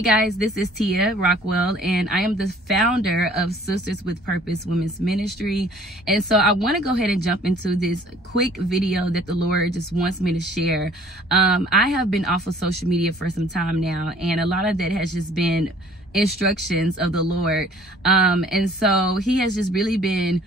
Hey guys, this is Tia Rockwell, and I am the founder of Sisters with Purpose Women's Ministry. And so I want to go ahead and jump into this quick video that the Lord just wants me to share. Um, I have been off of social media for some time now, and a lot of that has just been instructions of the Lord. Um, and so He has just really been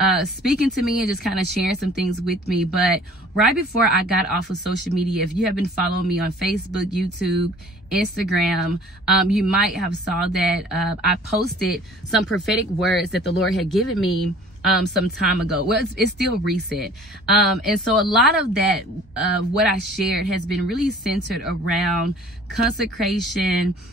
uh, speaking to me and just kind of sharing some things with me. But right before I got off of social media, if you have been following me on Facebook, YouTube, Instagram, um, you might have saw that uh, I posted some prophetic words that the Lord had given me um, some time ago. Well, it's, it's still recent. Um, and so a lot of that, uh, what I shared has been really centered around consecration,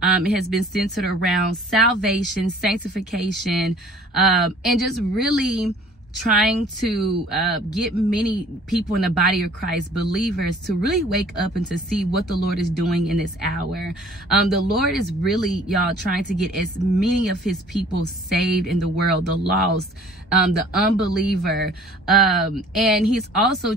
um, it has been centered around salvation, sanctification, um, and just really trying to uh, get many people in the body of Christ, believers, to really wake up and to see what the Lord is doing in this hour. Um, the Lord is really, y'all, trying to get as many of his people saved in the world, the lost, um, the unbeliever. Um, and he's also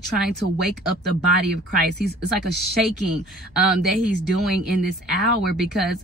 trying to wake up the body of Christ. He's, it's like a shaking um, that he's doing in this hour because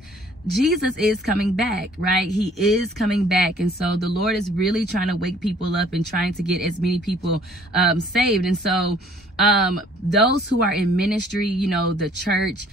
Jesus is coming back, right? He is coming back. And so the Lord is really trying to wake people up and trying to get as many people um, saved. And so um, those who are in ministry, you know, the church,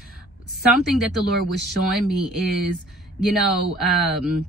something that the Lord was showing me is, you know, um,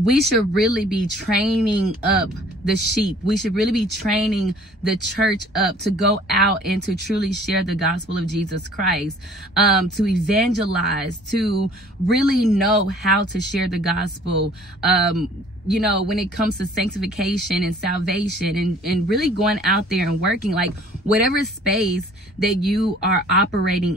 we should really be training up the sheep. We should really be training the church up to go out and to truly share the gospel of Jesus Christ, um, to evangelize, to really know how to share the gospel. Um, you know, when it comes to sanctification and salvation and, and really going out there and working, like whatever space that you are operating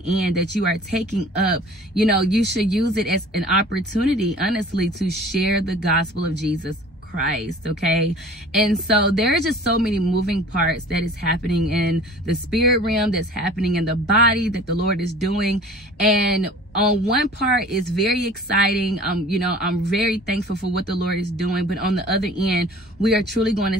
in, that you are taking up, you know, you should use it as an opportunity, honestly, to share the gospel of Jesus Christ, okay? And so there are just so many moving parts that is happening in the spirit realm, that's happening in the body that the Lord is doing. And on one part is very exciting. Um, you know, I'm very thankful for what the Lord is doing. But on the other end, we are truly going to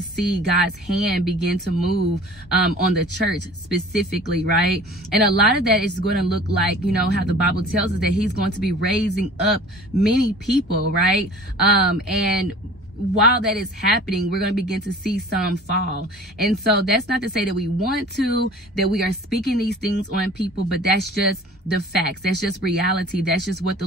see God's hand begin to move um, on the church specifically, right? And a lot of that is going to look like, you know, how the Bible tells us that He's going to be raising up many people, right? Um, and while that is happening, we're going to begin to see some fall. And so that's not to say that we want to, that we are speaking these things on people, but that's just the facts. That's just reality. That's just what the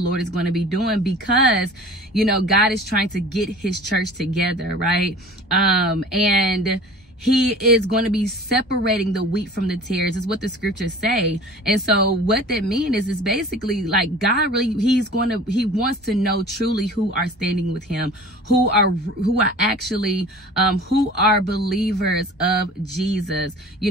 Lord is going to be doing because, you know, God is trying to get his church together, right? Um, and, he is going to be separating the wheat from the tares is what the scriptures say. And so what that means is is basically like god really he's going to he wants to know truly who are standing with him who are who are actually um who are believers of jesus you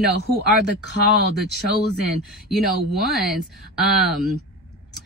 know who are the called the chosen you know ones um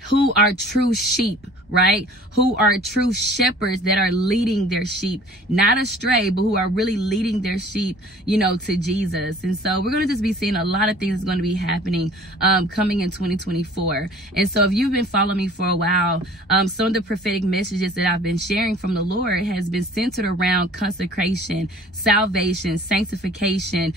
who are true sheep right? Who are true shepherds that are leading their sheep, not astray, but who are really leading their sheep, you know, to Jesus. And so we're going to just be seeing a lot of things going to be happening um, coming in 2024. And so if you've been following me for a while, um, some of the prophetic messages that I've been sharing from the Lord has been centered around consecration, salvation, sanctification,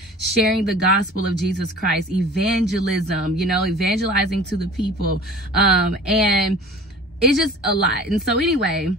sharing the gospel of Jesus Christ, evangelism, you know, evangelizing to the people. Um, and it's just a lot. And so anyway,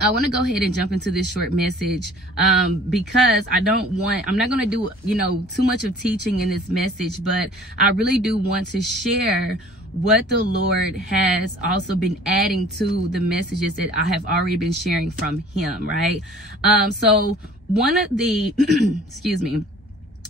I want to go ahead and jump into this short message um, because I don't want, I'm not going to do, you know, too much of teaching in this message, but I really do want to share what the Lord has also been adding to the messages that I have already been sharing from Him, right? Um, so, one of the, excuse me,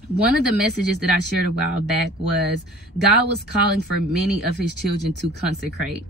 one of the messages that I shared a while back was God was calling for many of His children to consecrate.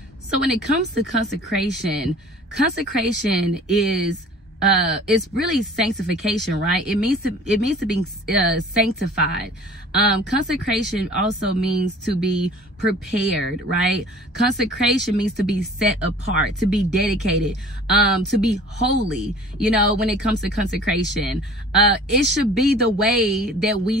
So when it comes to consecration, consecration is uh it's really sanctification right? It means to it means to be uh, sanctified. Um consecration also means to be prepared right? Consecration means to be set apart to be dedicated um to be holy you know when it comes to consecration. Uh it should be the way that we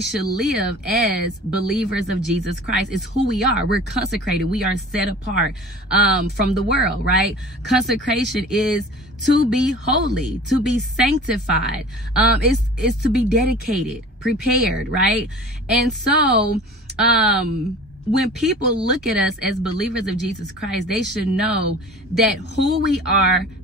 should live as believers of jesus christ. It's who we are. We're consecrated. We are set apart um from the world right? Consecration is to be holy, to be sanctified. Um, it's, it's to be dedicated, prepared, right? And so, um, when people look at us as believers of Jesus Christ, they should know that who we are,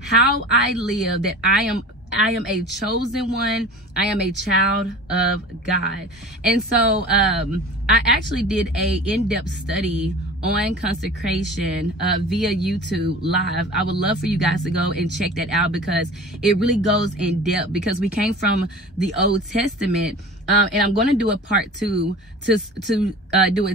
how I live, that I am I am a chosen one. I am a child of God. And so um, I actually did a in-depth study on consecration uh, via YouTube live. I would love for you guys to go and check that out because it really goes in depth because we came from the Old Testament. Um, and I'm going to do a part two to to uh, do a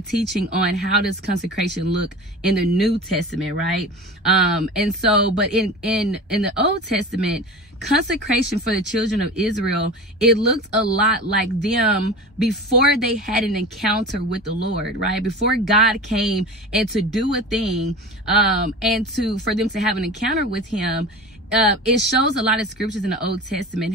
teaching on how does consecration look in the New Testament, right? Um, and so, but in in in the Old Testament, consecration for the children of Israel, it looked a lot like them before they had an encounter with the Lord, right? Before God came and to do a thing, um, and to for them to have an encounter with Him. Uh, it shows a lot of scriptures in the Old Testament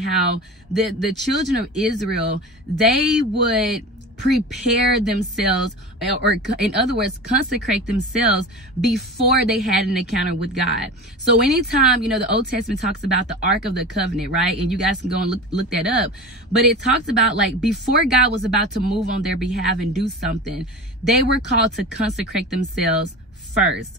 how the the children of Israel they would prepare themselves or in other words consecrate themselves before they had an encounter with god. So anytime you know the old testament talks about the ark of the covenant right? And you guys can go and look, look that up. But it talks about like before god was about to move on their behalf and do something they were called to consecrate themselves first,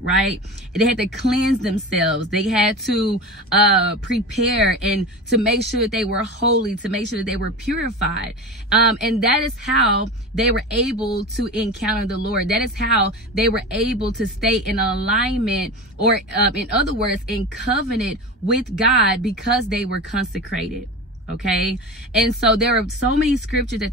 right? They had to cleanse themselves. They had to uh, prepare and to make sure that they were holy, to make sure that they were purified. Um, and that is how they were able to encounter the Lord. That is how they were able to stay in alignment or, um, in other words, in covenant with God because they were consecrated okay and so there are so many scriptures that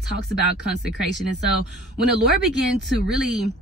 talks about consecration and so when the lord began to really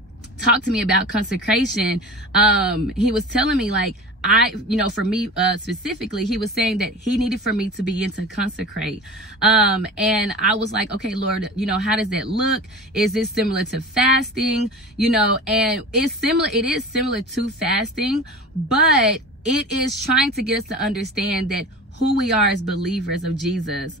talked to me about consecration, um, he was telling me like, I, you know, for me uh, specifically, he was saying that he needed for me to begin to consecrate. Um, and I was like, okay, Lord, you know, how does that look? Is this similar to fasting? You know, and it's similar, it is similar to fasting, but it is trying to get us to understand that who we are as believers of Jesus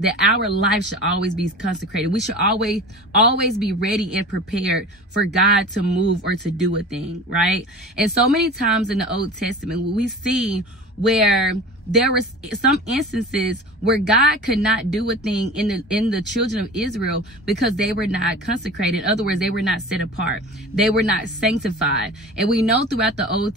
that our life should always be consecrated. We should always always be ready and prepared for God to move or to do a thing, right? And so many times in the Old Testament, we see where there were some instances where God could not do a thing in the in the children of Israel because they were not consecrated. In other words, they were not set apart. They were not sanctified. And we know throughout the Old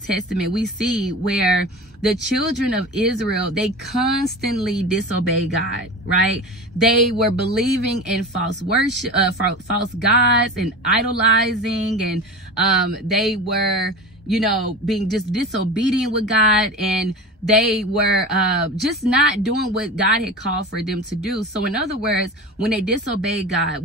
Testament, we see where the children of Israel, they constantly disobey God, right? They were believing in false worship, uh, false gods and idolizing and um, they were you know, being just disobedient with God and they were uh, just not doing what God had called for them to do. So, in other words, when they disobeyed God,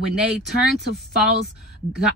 when they turned to false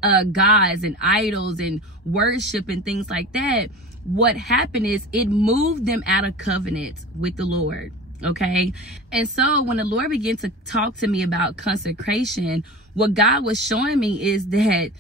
uh, gods and idols and worship and things like that, what happened is it moved them out of covenant with the Lord. Okay. And so when the Lord began to talk to me about consecration, what God was showing me is that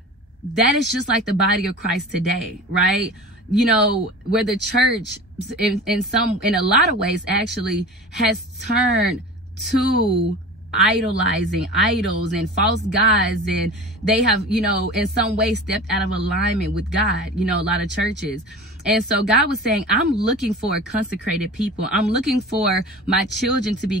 that is just like the body of Christ today, right? You know, where the church in, in some, in a lot of ways actually has turned to idolizing idols and false gods and they have you know in some way stepped out of alignment with god you know a lot of churches and so God was saying, I'm looking for consecrated people. I'm looking for my children to be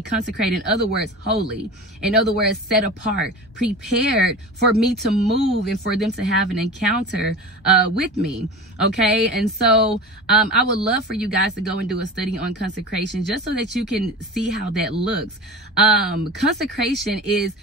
consecrated. In other words, holy. In other words, set apart, prepared for me to move and for them to have an encounter uh, with me. Okay. And so um, I would love for you guys to go and do a study on consecration just so that you can see how that looks. Um, consecration is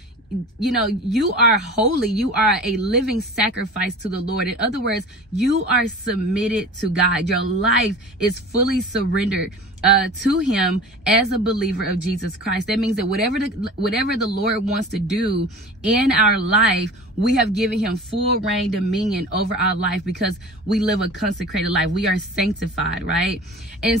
you know, you are holy. You are a living sacrifice to the Lord. In other words, you are submitted to God. Your life is fully surrendered uh, to him as a believer of Jesus Christ. That means that whatever the, whatever the Lord wants to do in our life, we have given him full reign dominion over our life because we live a consecrated life. We are sanctified, right? And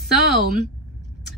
so,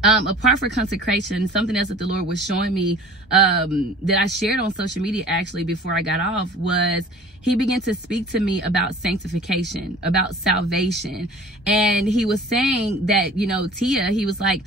um, apart from consecration, something else that the Lord was showing me um, that I shared on social media actually before I got off was he began to speak to me about sanctification, about salvation. And he was saying that, you know, Tia, he was like,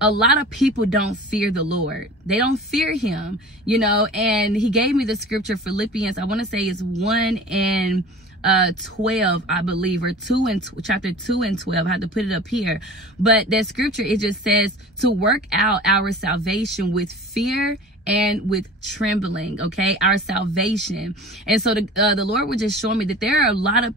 a lot of people don't fear the Lord. They don't fear him, you know, and he gave me the scripture Philippians, I want to say it's 1 and uh 12 i believe or 2 and chapter 2 and 12 i have to put it up here but that scripture it just says to work out our salvation with fear and with trembling. Okay, our salvation. And so the uh, the Lord would just show me that there are a lot of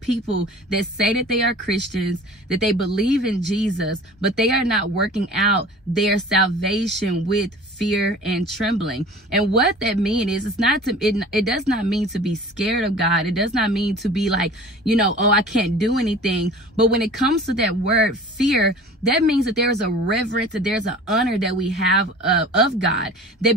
people that say that they are Christians, that they believe in Jesus, but they are not working out their salvation with fear and trembling. And what that means is it's not to it, it does not mean to be scared of God. It does not mean to be like, you know, oh, I can't do anything. But when it comes to that word fear, that means that there is a reverence, that there's an honor that we have uh, of God. That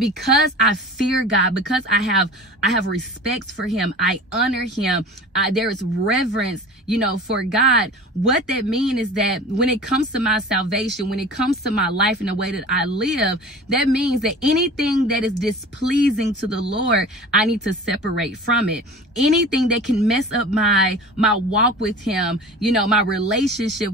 because I fear God, because I have I have respect for Him, I honor Him. I, there is reverence, you know, for God. What that means is that when it comes to my salvation, when it comes to my life and the way that I live, that means that anything that is displeasing to the Lord, I need to separate from it. Anything that can mess up my my walk with Him, you know, my relationship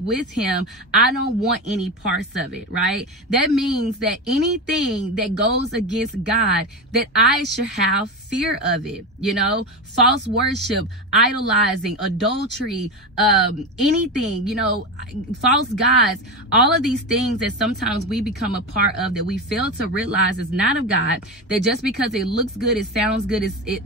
with Him, I don't want any parts of it, right? That means that anything that goes against God, that I should have fear of it, you know, false worship, idolizing, adultery, um, anything, you know, false gods, all of these things that sometimes we become a part of that we fail to realize is not of God, that just because it looks good, it sounds good, it's, it,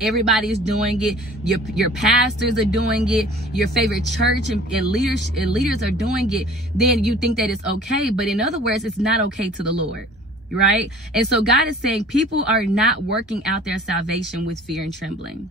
everybody is doing it, your, your pastors are doing it, your favorite church and, and leaders and leaders are doing it, then you think that it's okay. But in other words, it's not okay to the Lord right? And so God is saying people are not working out their salvation with fear and trembling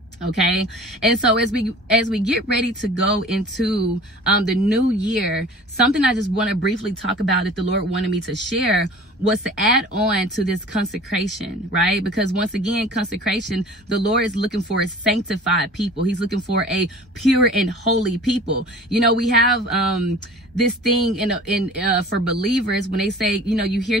okay and so as we as we get ready to go into um the new year something i just want to briefly talk about that the lord wanted me to share was to add on to this consecration, right? Because once again, consecration, the Lord is looking for a sanctified people. He's looking for a pure and holy people. You know, we have um this thing in in uh, for believers when they say, you know, you hear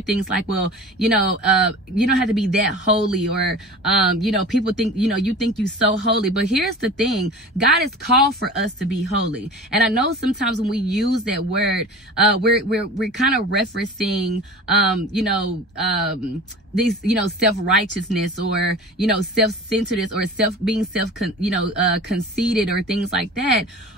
things like, well, you know, uh you don't have to be that holy or um you know, people think, you know, you think you're so holy. But here's the thing, God has called for us to be holy. And I know sometimes when we use that word, uh we're we're we're kind of referencing um you know, um, these, you know, self-righteousness or, you know, self-centeredness or self being self, you know, uh, conceited or things like that.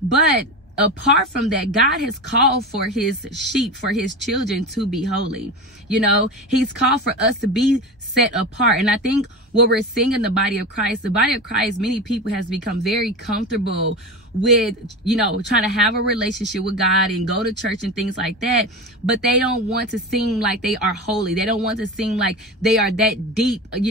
But apart from that, God has called for his sheep, for his children to be holy. You know, he's called for us to be set apart. And I think what we're seeing in the body of Christ, the body of Christ, many people has become very comfortable with, you know, trying to have a relationship with God and go to church and things like that. But they don't want to seem like they are holy. They don't want to seem like they are that deep, you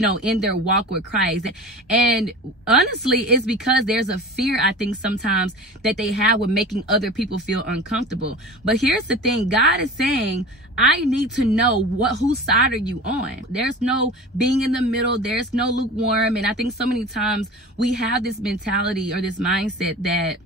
know, in their walk with Christ. And honestly, it's because there's a fear, I think, sometimes that they have with making other people feel uncomfortable. But here's the thing God is saying, I need to know what whose side are you on. There's no being in the middle. There's no lukewarm. And I think so many times we have this mentality or this mindset that,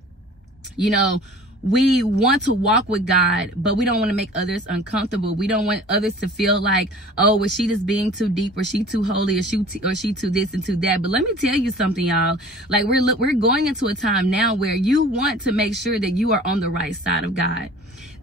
you know, we want to walk with God, but we don't want to make others uncomfortable. We don't want others to feel like, oh, was she just being too deep, or she too holy, or she or she too this and too that. But let me tell you something, y'all. Like we're we're going into a time now where you want to make sure that you are on the right side of God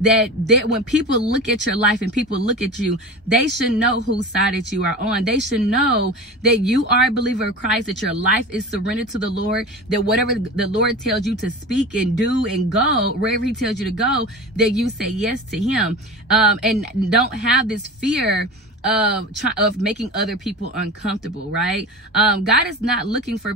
that that when people look at your life and people look at you, they should know whose side that you are on. They should know that you are a believer of Christ, that your life is surrendered to the Lord, that whatever the Lord tells you to speak and do and go, wherever he tells you to go, that you say yes to him. Um, and don't have this fear of of making other people uncomfortable, right? Um, God is not looking for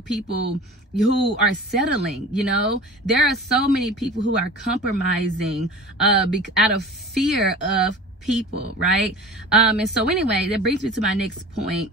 people who are settling you know there are so many people who are compromising uh be- out of fear of people right um and so anyway that brings me to my next point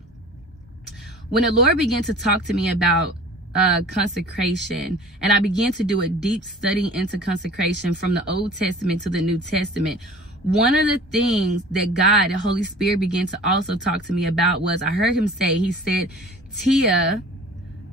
when the lord began to talk to me about uh, consecration and I began to do a deep study into consecration from the Old Testament to the New Testament. One of the things that God, the Holy Spirit began to also talk to me about was I heard him say, he said, Tia,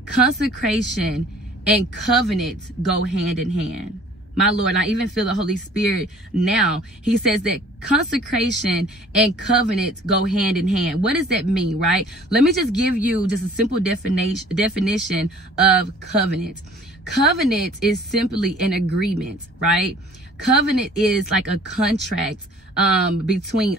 consecration and covenant go hand in hand. My Lord, I even feel the Holy Spirit now. He says that consecration and covenant go hand in hand. What does that mean, right? Let me just give you just a simple definition definition of covenant. Covenant is simply an agreement, right? Covenant is like a contract um, between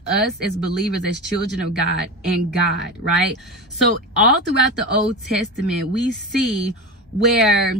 us as believers, as children of God and God, right? So all throughout the Old Testament, we see where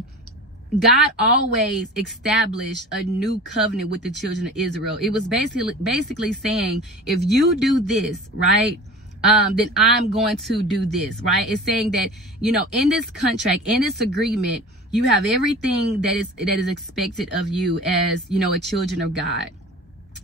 God always established a new covenant with the children of Israel. It was basically basically saying, if you do this, right? um, then I'm going to do this, right? It's saying that, you know, in this contract, in this agreement, you have everything that is that is expected of you as, you know, a children of God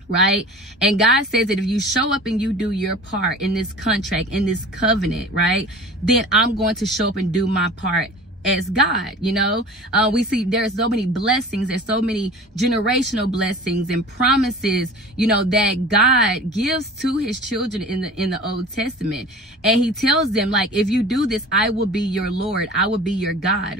right? And God says that if you show up and you do your part in this contract, in this covenant, right? Then I'm going to show up and do my part as God, you know? Uh, we see there's so many blessings, there's so many generational blessings and promises, you know, that God gives to his children in the in the Old Testament. And he tells them, like, if you do this, I will be your Lord, I will be your God,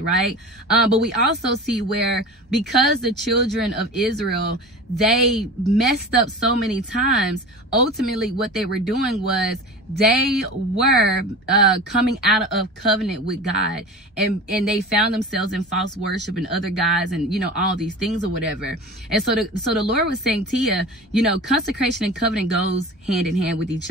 right? Um, but we also see where because the children of Israel they messed up so many times ultimately what they were doing was they were uh, coming out of covenant with god and and they found themselves in false worship and other gods and you know all these things or whatever. And so the so the lord was saying tia you know consecration and covenant goes hand in hand with each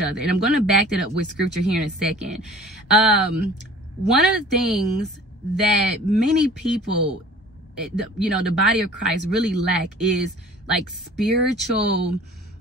other. And i'm going to back that up with scripture here in a second. Um one of the things that many people eh, you know the body of christ really lack is like spiritual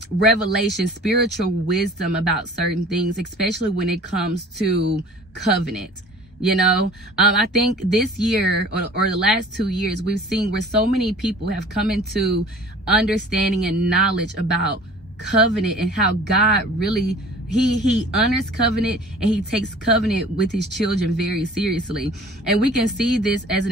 revelation, spiritual wisdom about certain things, especially when it comes to covenant. You know, um, I think this year or, or the last two years, we've seen where so many people have come into understanding and knowledge about covenant and how God really he he honors covenant and he takes covenant with his children very seriously. And we can see this as an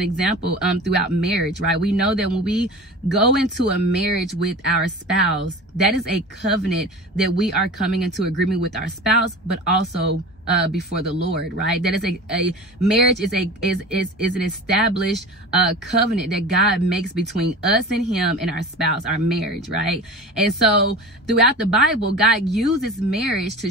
example um throughout marriage right? We know that when we go into a marriage with our spouse that is a covenant that we are coming into agreement with our spouse but also uh, before the Lord, right? That is a, a marriage is a is is is an established uh, covenant that God makes between us and Him and our spouse, our marriage, right? And so throughout the Bible, God uses marriage to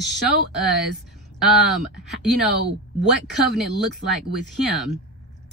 show us, um, you know, what covenant looks like with Him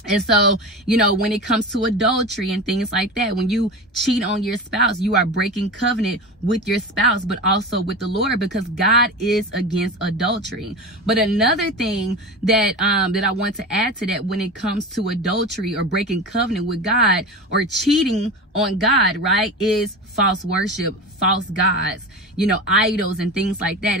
and so, you know, when it comes to adultery and things like that, when you cheat on your spouse, you are breaking covenant with your spouse, but also with the Lord because God is against adultery. But another thing that um that I want to add to that when it comes to adultery or breaking covenant with God or cheating on God, right, is false worship, false gods, you know, idols and things like that.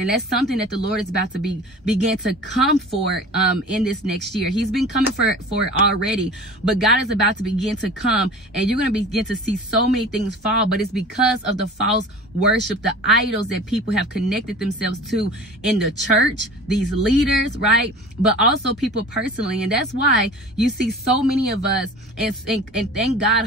And that's something that the Lord is about to be begin to come for um in this next year. He's been coming for for it already, but God is about to begin to come and you're going to begin to see so many things fall, but it's because of the false worship, the idols that people have connected themselves to in the church, these leaders, right? But also people personally. And that's why you see so many of us and, and, and thank God,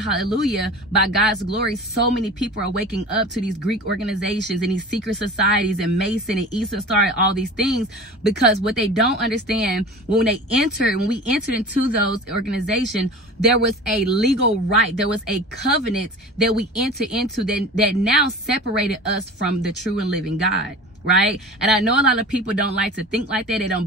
hallelujah, by God's glory, so many people are waking up to these Greek organizations and these secret societies and Mason and Eastern Star and all these things because what they don't understand when they enter, when we entered into those organizations, there was a legal right, there was a covenant that we entered into that, that now separated us from the true and living God right? And I know a lot of people don't like to think like that. They don't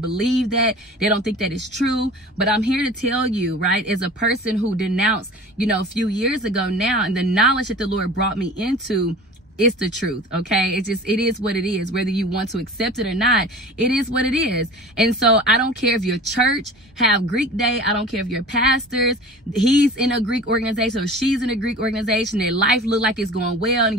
believe that. They don't think that is true. But I'm here to tell you, right, as a person who denounced, you know, a few years ago now, and the knowledge that the Lord brought me into it's the truth okay? It's just it is what it is whether you want to accept it or not it is what it is. And so i don't care if your church have greek day i don't care if your pastors he's in a greek organization or she's in a greek organization their life look like it's going well and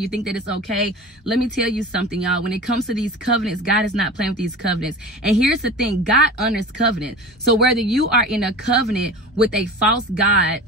you think that it's okay. Let me tell you something y'all. When it comes to these covenants god is not playing with these covenants. And here's the thing god honors covenant. So whether you are in a covenant with a false god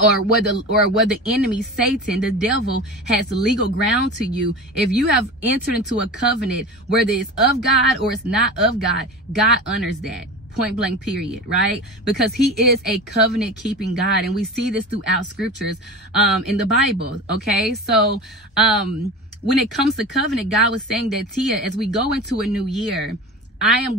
or whether or whether enemy Satan, the devil, has legal ground to you. If you have entered into a covenant, whether it's of God or it's not of God, God honors that. Point blank period right? Because he is a covenant keeping god and we see this throughout scriptures um in the bible okay? So um when it comes to covenant god was saying that tia as we go into a new year I am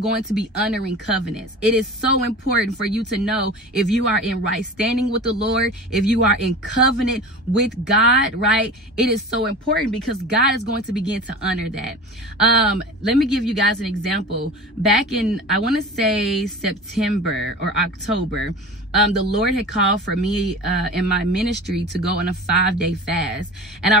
going to be honoring covenants. It is so important for you to know if you are in right standing with the Lord, if you are in covenant with God, right? It is so important because God is going to begin to honor that. Um, let me give you guys an example. Back in, I want to say September or October, um, the Lord had called for me uh, in my ministry to go on a five day fast. And I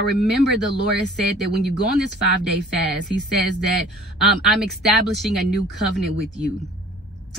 remember the Lord said that when you go on this five day fast, He says that um, I'm establishing a new covenant with you.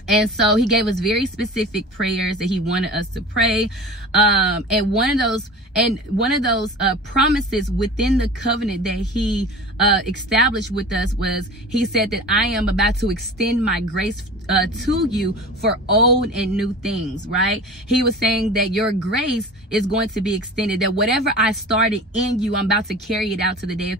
And so he gave us very specific prayers that he wanted us to pray um, and one of those and one of those uh, promises within the covenant that he uh, established with us was he said that i am about to extend my grace uh, to you for old and new things, right? He was saying that your grace is going to be extended, that whatever I started in you, I'm about to carry it out to the day of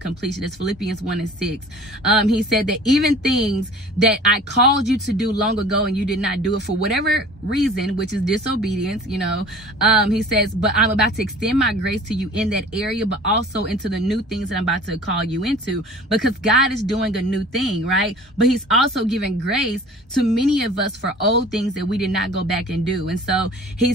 completion. It's Philippians 1 and 6. Um, he said that even things that I called you to do long ago and you did not do it for whatever reason, which is disobedience, you know, um, he says, but I'm about to extend my grace to you in that area, but also into the new things that I'm about to call you into because God is doing a new thing, right? But he's also giving grace to many of us for old things that we did not go back and do. And so he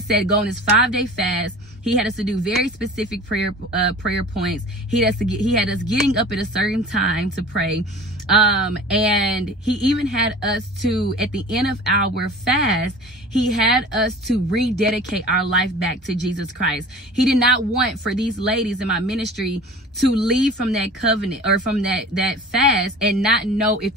said, go on this five day fast. He had us to do very specific prayer uh, prayer points. He had us to get, he had us getting up at a certain time to pray. Um, and he even had us to, at the end of our fast, he had us to rededicate our life back to Jesus Christ. He did not want for these ladies in my ministry to leave from that covenant or from that, that fast and not know if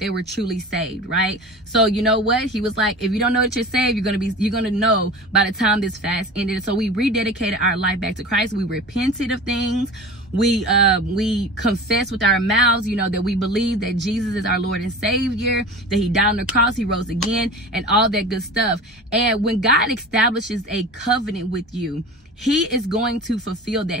they were truly saved, right? So you know what? He was like, if you don't know that you're saved, you're going to be, you're going to know by the time this fast ended. So we rededicated our life back to Christ. We repented of things we uh, we confess with our mouths, you know, that we believe that Jesus is our Lord and Savior, that He died on the cross, He rose again, and all that good stuff. And when God establishes a covenant with you, he is going to fulfill that.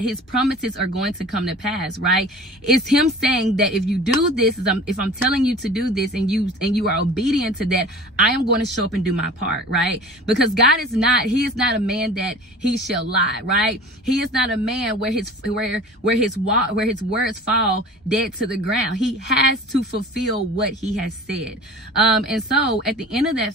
His promises are going to come to pass, right? It's him saying that if you do this, if I'm telling you to do this and you and you are obedient to that, I am going to show up and do my part, right? Because God is not, he is not a man that he shall lie, right? He is not a man where his where where his where his words fall dead to the ground. He has to fulfill what he has said. Um, and so at the end of that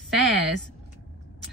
fast,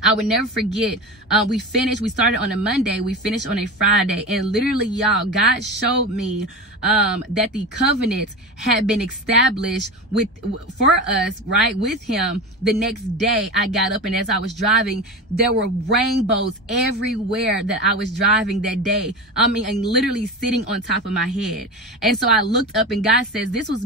I would never forget. Uh, we finished, we started on a Monday, we finished on a Friday, and literally, y'all, God showed me um, that the covenant had been established with for us, right, with Him. The next day, I got up, and as I was driving, there were rainbows everywhere that I was driving that day. I mean, and literally sitting on top of my head. And so I looked up, and God says, "This was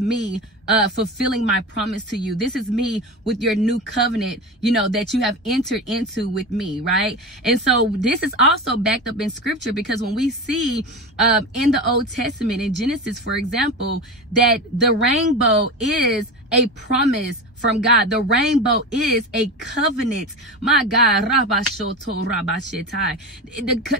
me uh, fulfilling my promise to you. This is me with your new covenant, you know, that you have entered into with me, right? And so this is also backed up in scripture because when we see um, in the Old Testament, in Genesis, for example, that the rainbow is a promise from God. The rainbow is a covenant. My God, Rabashetai. The,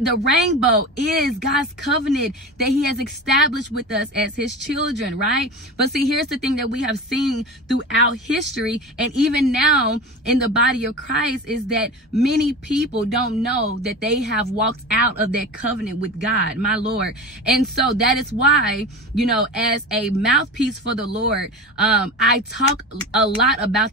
the rainbow is God's covenant that He has established with us as His children, right? But see, here's the thing that we have seen throughout history and even now in the body of Christ is that many people don't know that they have walked out of that covenant with God, my Lord. And so that is why, you know, as a mouthpiece for the Lord, um, I talk a lot about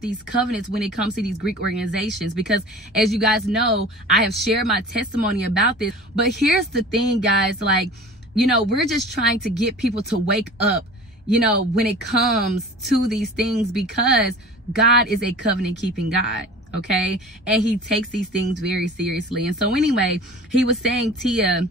these covenants when it comes to these Greek organizations because as you guys know, I have shared my testimony about this. But here's the thing, guys, like, you know, we're just trying to get people to wake up, you know, when it comes to these things because God is a covenant keeping God okay? And he takes these things very seriously. And so anyway he was saying tia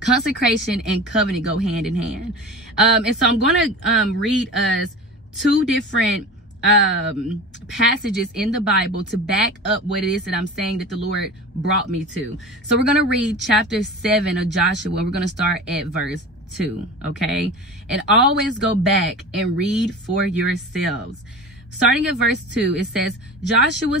consecration and covenant go hand in hand. Um and so i'm going to um read us two different um, passages in the Bible to back up what it is that I'm saying that the Lord brought me to. So we're going to read chapter 7 of Joshua. We're going to start at verse 2, okay? And always go back and read for yourselves. Starting at verse 2, it says, Joshua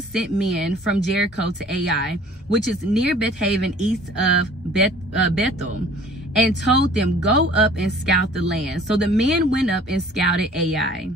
sent men from Jericho to Ai, which is near Bethaven, east of Beth, uh, Bethel, and told them, Go up and scout the land. So the men went up and scouted Ai.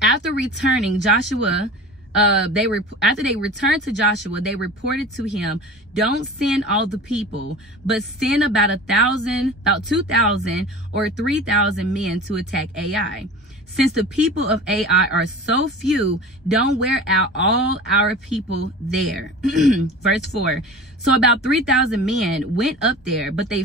After returning, Joshua uh, they were after they returned to Joshua, they reported to him, "Don't send all the people, but send about a thousand, about two thousand or three thousand men to attack Ai." Since the people of Ai are so few, don't wear out all our people there. Verse 4 So about 3,000 men went up there, but they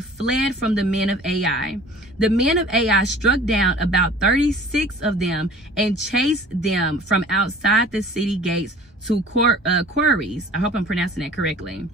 fled from the men of Ai. The men of Ai struck down about 36 of them and chased them from outside the city gates to quar- uh, quarries. I hope I'm pronouncing that correctly.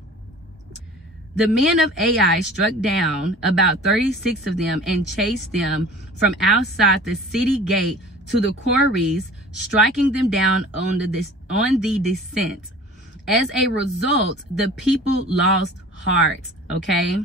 The men of Ai struck down about 36 of them and chased them from outside the city gate to the quarries, striking them down on the on the descent. As a result, the people lost heart. Okay.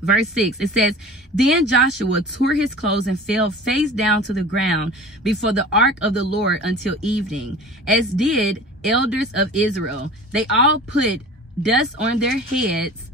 Verse 6, it says, Then Joshua tore his clothes and fell face down to the ground before the ark of the Lord until evening, as did elders of Israel. They all put dust on their heads,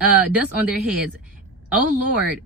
uh, dust on their heads. Oh Lord,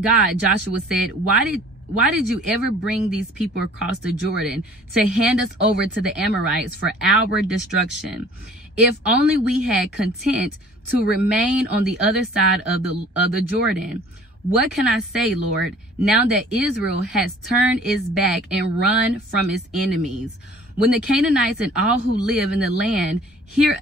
God, Joshua said, why did why did you ever bring these people across the Jordan to hand us over to the Amorites for our destruction? If only we had content to remain on the other side of the of the Jordan. What can I say, Lord, now that Israel has turned its back and run from its enemies? When the Canaanites and all who live in the land hear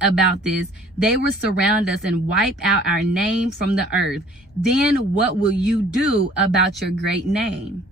about this, they will surround us and wipe out our name from the earth. Then what will you do about your great name?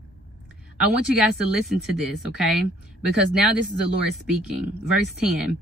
I want you guys to listen to this, okay? Because now this is the Lord speaking. Verse 10.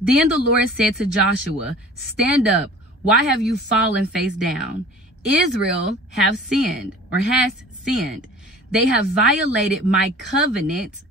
Then the Lord said to Joshua, Stand up. Why have you fallen face down? Israel have sinned or has sinned. They have violated my covenant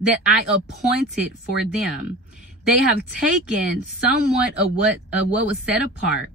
that I appointed for them. They have taken somewhat of what of what was set apart.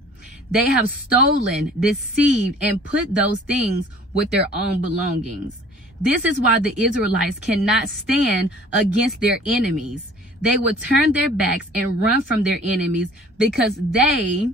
They have stolen, deceived, and put those things with their own belongings. This is why the Israelites cannot stand against their enemies they would turn their backs and run from their enemies because they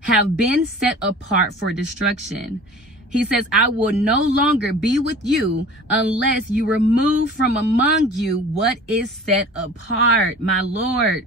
have been set apart for destruction. He says, I will no longer be with you unless you remove from among you what is set apart, my Lord.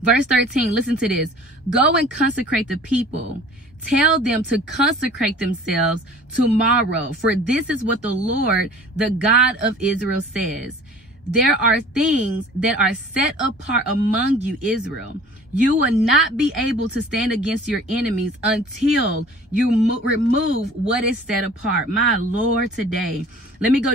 Verse 13, listen to this. Go and consecrate the people. Tell them to consecrate themselves tomorrow, for this is what the Lord, the God of Israel says. There are things that are set apart among you, Israel. You will not be able to stand against your enemies until you mo- remove what is set apart. My Lord, today. Let me go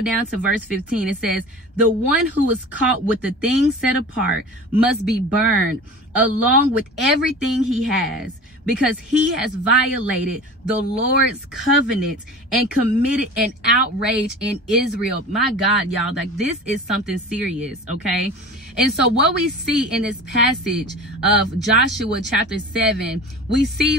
down to verse 15. It says, The one who is caught with the things set apart must be burned along with everything he has because he has violated the Lord's covenant and committed an outrage in Israel. My God, y'all, like this is something serious, okay? And so what we see in this passage of Joshua chapter 7, we see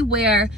where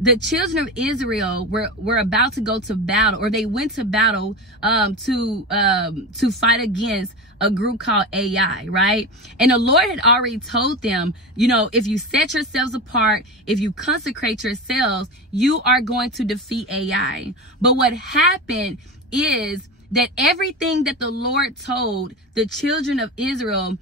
the children of Israel were, were about to go to battle or they went to battle um, to um, to fight against a group called Ai, right? And the Lord had already told them, you know, if you set yourselves apart, if you consecrate yourselves, you are going to defeat Ai. But what happened is that everything that the Lord told the children of Israel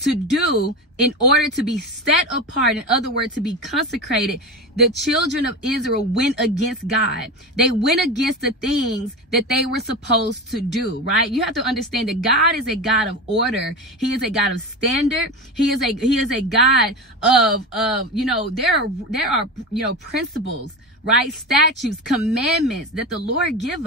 to do in order to be set apart, in other words, to be consecrated, the children of Israel went against God. They went against the things that they were supposed to do, right? You have to understand that God is a God of order. He is a God of standard. He is a he is a God of of, you know, there are there are, you know, principles right? Statutes, commandments that the Lord give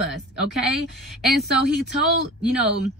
us, okay? And so he told, you know,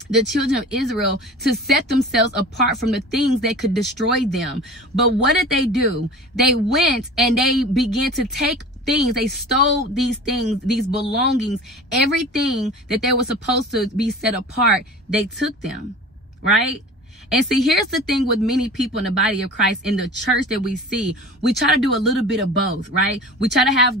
the children of Israel to set themselves apart from the things that could destroy them. But what did they do? They went and they began to take things. They stole these things, these belongings, everything that they were supposed to be set apart. They took them, right? And see, here's the thing with many people in the body of Christ in the church that we see. We try to do a little bit of both, right? We try to have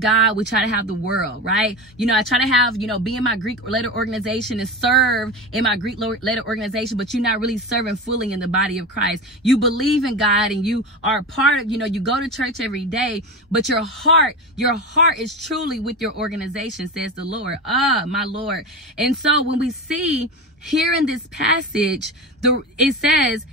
God, we try to have the world, right? You know, I try to have, you know, be in my Greek letter organization and serve in my Greek letter organization, but you're not really serving fully in the body of Christ. You believe in God and you are part of, you know, you go to church every day, but your heart, your heart is truly with your organization, says the Lord. Ah, my Lord. And so when we see here in this passage, the it says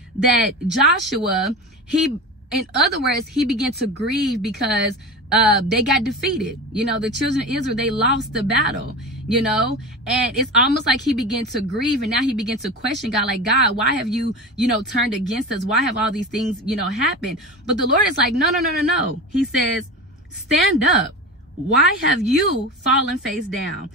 that Joshua, he in other words, he began to grieve because uh, they got defeated. You know, the children of Israel, they lost the battle, you know, and it's almost like he began to grieve and now he began to question God, like, God, why have you, you know, turned against us? Why have all these things, you know, happened? But the Lord is like, no, no, no, no, no. He says, stand up. Why have you fallen face down?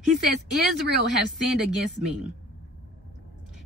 He says, Israel have sinned against me.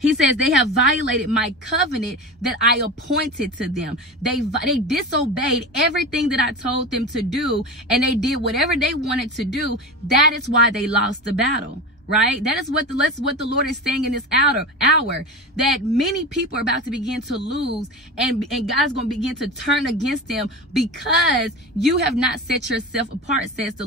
He says they have violated my covenant that I appointed to them. They they disobeyed everything that I told them to do and they did whatever they wanted to do. That is why they lost the battle right? That is what the that's what the Lord is saying in this hour hour that many people are about to begin to lose and and God's going to begin to turn against them because you have not set yourself apart says the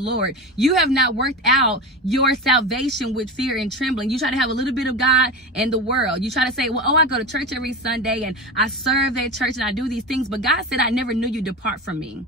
Lord. You have not worked out your salvation with fear and trembling. You try to have a little bit of God and the world. You try to say, "Well, oh, I go to church every Sunday and I serve that church and I do these things." But God said, "I never knew you depart from me."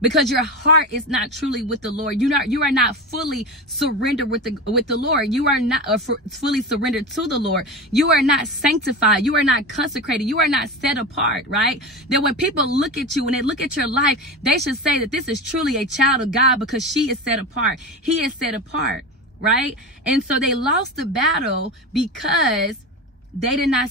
Because your heart is not truly with the Lord. You not you are not fully surrendered with the with the Lord. You are not uh, fully surrendered to the Lord. You are not sanctified. You are not consecrated. You are not set apart. Right? That when people look at you, when they look at your life, they should say that this is truly a child of God because she is set apart. He is set apart. Right? And so they lost the battle because they did not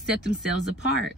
set themselves apart.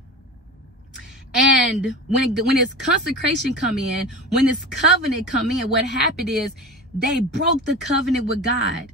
And when when this consecration come in, when this covenant come in, what happened is they broke the covenant with God,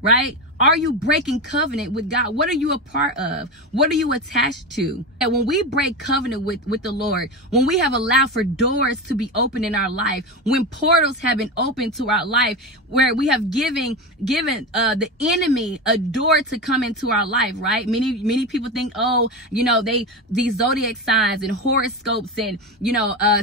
right? Are you breaking covenant with God? What are you a part of? What are you attached to? And when we break covenant with, with the Lord, when we have allowed for doors to be open in our life, when portals have been opened to our life, where we have given given uh, the enemy a door to come into our life, right? Many many people think, oh, you know, they these zodiac signs and horoscopes and you know, uh,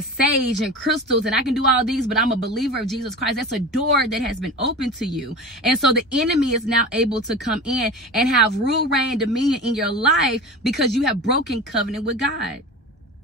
sage and crystals, and I can do all these, but I'm a believer of Jesus Christ. That's a door that has been opened to you, and so the enemy is now able able to come in and have rule, reign, dominion in your life because you have broken covenant with God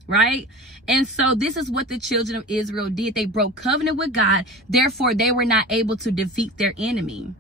right? And so this is what the children of Israel did. They broke covenant with God. Therefore, they were not able to defeat their enemy.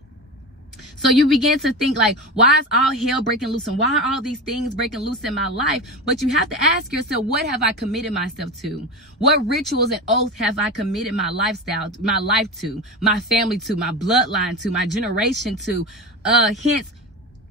So you begin to think like, why is all hell breaking loose and why are all these things breaking loose in my life? But you have to ask yourself, what have I committed myself to? What rituals and oaths have I committed my lifestyle, my life to, my family to, my bloodline to, my generation to? Uh, hence,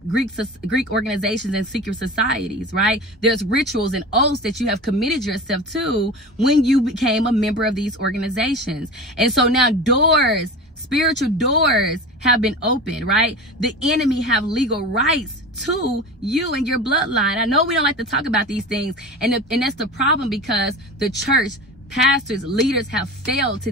Greek Greek organizations and secret societies, right? There's rituals and oaths that you have committed yourself to when you became a member of these organizations. And so now doors, spiritual doors have been opened, right? The enemy have legal rights to you and your bloodline. I know we don't like to talk about these things, and the, and that's the problem because the church pastors, leaders have failed to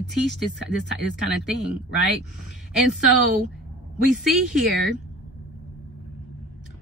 teach this this this kind of thing, right? And so we see here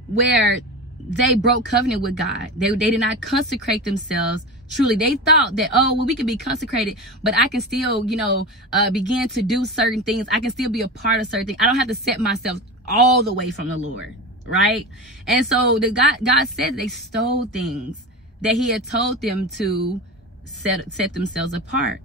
where they broke covenant with God. They, they did not consecrate themselves truly. They thought that, oh, well, we can be consecrated, but I can still, you know, uh, begin to do certain things. I can still be a part of certain things. I don't have to set myself all the way from the Lord, right? And so the God, God said they stole things that he had told them to set, set themselves apart.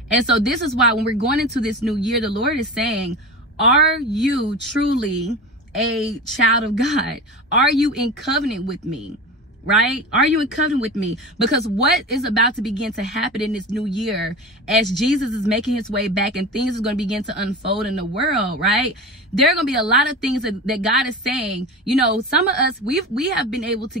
And so this is why when we're going into this new year, the Lord is saying, are you truly a child of God? Are you in covenant with me? Right? Are you in covenant with me? Because what is about to begin to happen in this new year as Jesus is making his way back and things are going to begin to unfold in the world, right? There are going to be a lot of things that, that God is saying. You know, some of us, we've, we have been able to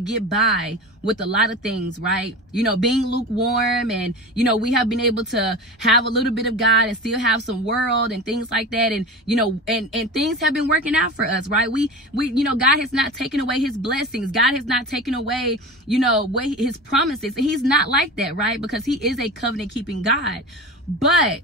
get by with a lot of things, right? You know, being lukewarm and, you know, we have been able to have a little bit of God and still have some world and things like that. And, you know, and, and things have been working out for us, right? We, we, you know, God has not taken away his blessings. God has not taken away, you know, way his promises. And he's not like that, right? Because he is a covenant keeping God. But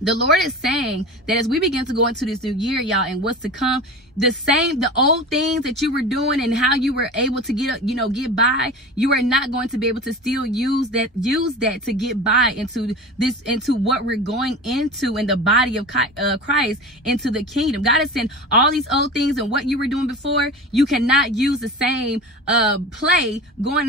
the Lord is saying that as we begin to go into this new year, y'all, and what's to come, the same, the old things that you were doing and how you were able to get, you know, get by, you are not going to be able to still use that, use that to get by into this, into what we're going into in the body of uh, Christ, into the kingdom. God is saying all these old things and what you were doing before, you cannot use the same uh, play going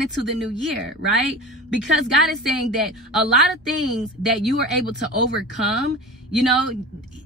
into the new year, right? Because God is saying that a lot of things that you are able to overcome, you know,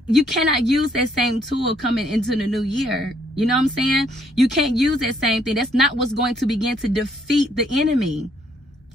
you cannot use that same tool coming into the new year. You know what I'm saying? You can't use that same thing. That's not what's going to begin to defeat the enemy.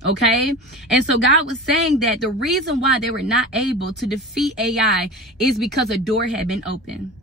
Okay. And so God was saying that the reason why they were not able to defeat Ai is because a door had been open.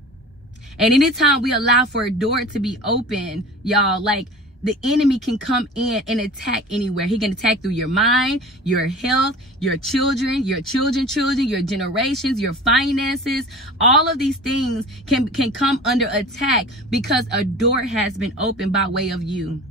And anytime we allow for a door to be open, y'all, like the enemy can come in and attack anywhere. He can attack through your mind, your health, your children, your children, children, your generations, your finances. All of these things can, can come under attack because a door has been opened by way of you.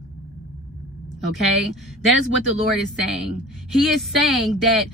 Okay. That is what the Lord is saying. He is saying that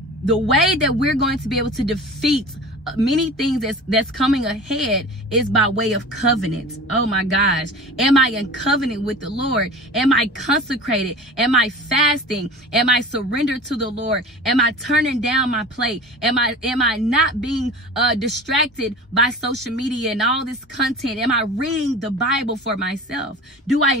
the way that we're going to be able to defeat many things that's that's coming ahead is by way of covenant. Oh my gosh. Am I in covenant with the Lord? Am I consecrated? Am I fasting? Am I surrendered to the Lord? Am I turning down my plate? Am I am I not being uh, distracted by social media and all this content? Am I reading the Bible for myself? Do I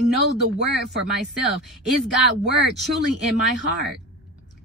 know the word for myself? Is God word truly in my heart?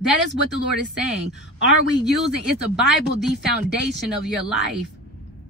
That is what the Lord is saying. Are we using, is the Bible the foundation of your life?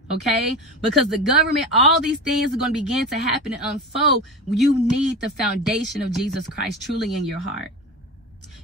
Okay? Because the government, all these things are going to begin to happen and unfold. You need the foundation of Jesus Christ truly in your heart.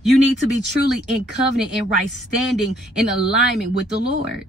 You need to be truly in covenant and right standing in alignment with the Lord.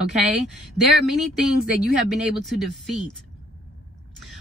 Okay? There are many things that you have been able to defeat.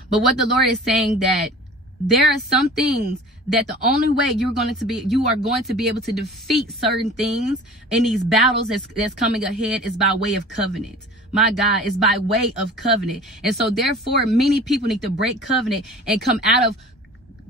But what the Lord is saying that there are some things that the only way you're going to be you are going to be able to defeat certain things in these battles that's, that's coming ahead is by way of covenant my God, is by way of covenant. And so therefore, many people need to break covenant and come out of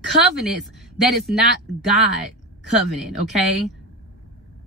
covenants that is not God covenant, okay?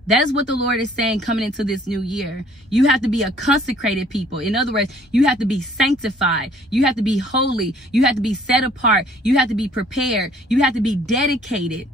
That is what the Lord is saying coming into this new year. You have to be a consecrated people. In other words, you have to be sanctified. You have to be holy. You have to be set apart. You have to be prepared. You have to be dedicated,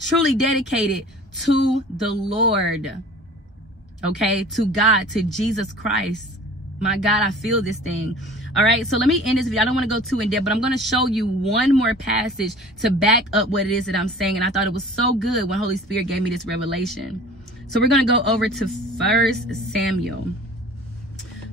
truly dedicated to the Lord. Okay, to God, to Jesus Christ. My God, I feel this thing. All right, so let me end this video. I don't want to go too in depth, but I'm going to show you one more passage to back up what it is that I'm saying. And I thought it was so good when Holy Spirit gave me this revelation. So we're going to go over to First Samuel.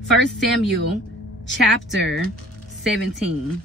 First Samuel chapter 17.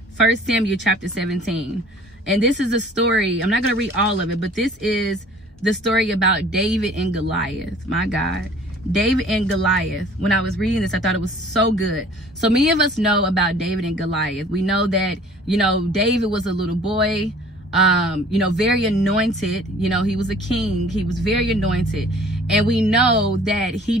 First Samuel chapter 17. And this is a story. I'm not going to read all of it, but this is the story about David and Goliath. My God. David and Goliath. When I was reading this, I thought it was so good. So many of us know about David and Goliath. We know that, you know, David was a little boy um, you know, very anointed. You know, he was a king. He was very anointed. And we know that he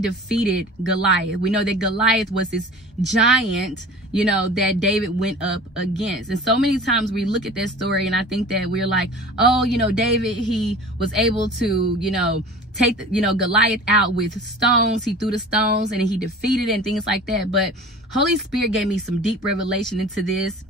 defeated Goliath. We know that Goliath was this giant, you know, that David went up against. And so many times we look at that story and I think that we're like, oh, you know, David, he was able to, you know, take, the, you know, Goliath out with stones. He threw the stones and he defeated and things like that. But Holy Spirit gave me some deep revelation into this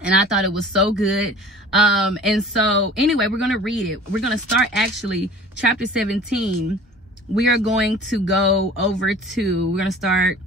and I thought it was so good. Um, and so anyway, we're going to read it. We're going to start actually chapter 17. We are going to go over to, we're going to start,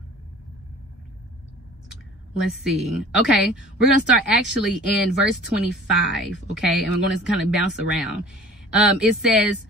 let's see. Okay. We're going to start actually in verse 25. Okay. And we're going to kind of bounce around. Um, it says,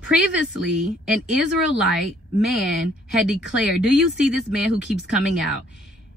previously an Israelite man had declared, do you see this man who keeps coming out?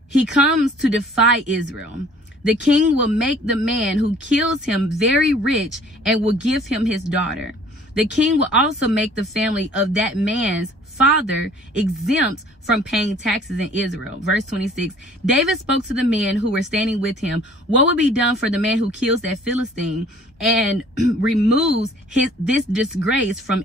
He comes to defy Israel. The king will make the man who kills him very rich and will give him his daughter. The king will also make the family of that man's father exempt from paying taxes in Israel. Verse 26 David spoke to the men who were standing with him. What will be done for the man who kills that Philistine and removes his, this disgrace from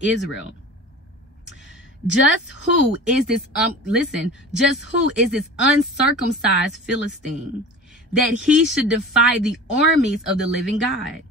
Israel? Just who is this, um, listen, just who is this uncircumcised Philistine? That he should defy the armies of the living God.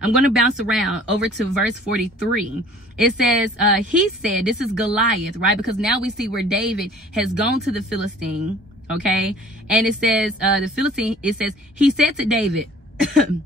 I'm going to bounce around over to verse 43. It says, uh, he said, this is Goliath, right? Because now we see where David has gone to the Philistine, okay? And it says, uh, the Philistine, it says, he said to David, am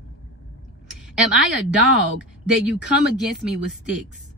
I a dog that you come against me with sticks?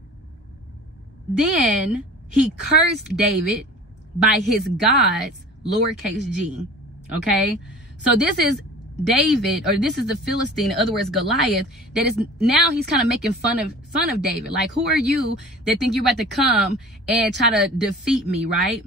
Then he cursed David by his gods, lowercase g, okay? So this is David, or this is the Philistine, in other words, Goliath, that is now he's kind of making fun of fun of David. Like, who are you that think you're about to come and try to defeat me, right?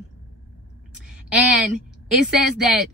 And it says that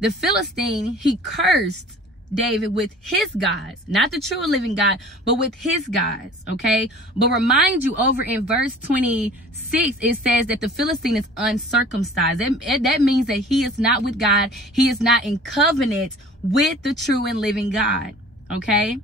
the Philistine, he cursed David with his gods, not the true living God, but with his gods, okay? But remind you over in verse 26, it says that the Philistine is uncircumcised. That, that means that he is not with God. He is not in covenant with the true and living God, okay?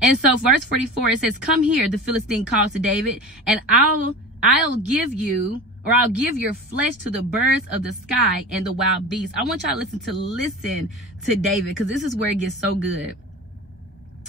And so verse 44, it says, come here, the Philistine calls to David, and I'll, I'll give you or I'll give your flesh to the birds of the sky and the wild beasts. I want y'all to listen to listen to David because this is where it gets so good.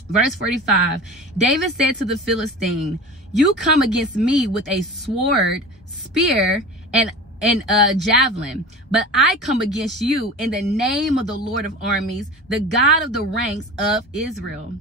Verse 45, David said to the Philistine, you come against me with a sword, spear, and and uh, javelin. But I come against you in the name of the Lord of armies, the God of the ranks of Israel.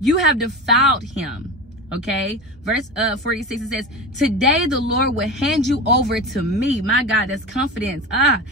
You have defiled him. Okay. Verse uh, 46, it says, Today the Lord will hand you over to me. My God, that's confidence. Ah,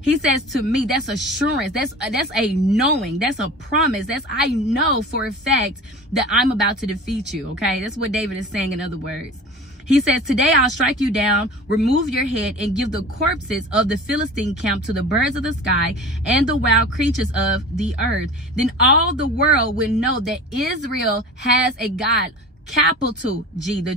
he says to me, that's assurance. That's that's a knowing. That's a promise. That's I know for a fact that I'm about to defeat you. Okay, that's what David is saying. In other words, he says, Today I'll strike you down, remove your head, and give the corpses of the Philistine camp to the birds of the sky and the wild creatures of the earth. Then all the world will know that Israel has a God, capital G, the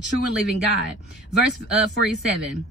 true and living God. Verse uh, 47.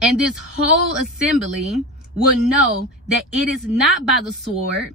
And this whole assembly will know that it is not by the sword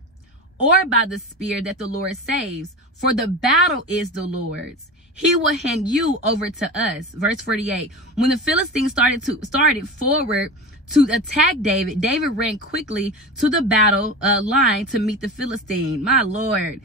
or by the spear that the Lord saves, for the battle is the Lord's. He will hand you over to us. Verse 48. When the Philistines started to started forward to attack David, David ran quickly to the battle uh, line to meet the Philistine. My Lord.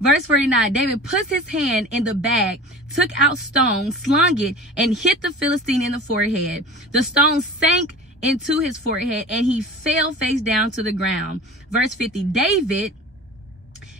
Verse 49, David puts his hand in the bag, took out stone, slung it, and hit the Philistine in the forehead. The stone sank into his forehead and he fell face down to the ground. Verse 50 David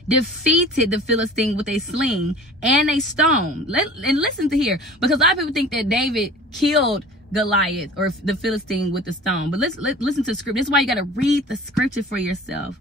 defeated the Philistine with a sling and a stone. And listen to here, because a lot of people think that David killed Goliath or the Philistine with the stone. But let's let, listen to the script. This is why you got to read the scripture for yourself.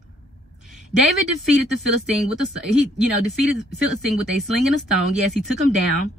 David defeated the Philistine with a he you know defeated Philistine with a sling and a stone. Yes, he took him down.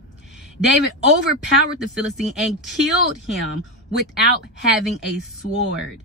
David overpowered the Philistine and killed him without having a sword.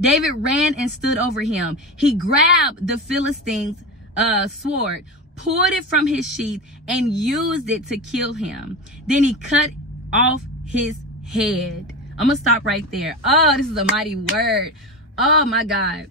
David ran and stood over him. He grabbed the Philistine's uh, sword, pulled it from his sheath, and used it to kill him. Then he cut off his head. I'm going to stop right there. Oh, this is a mighty word. Oh, my God.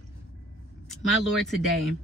My Lord, today.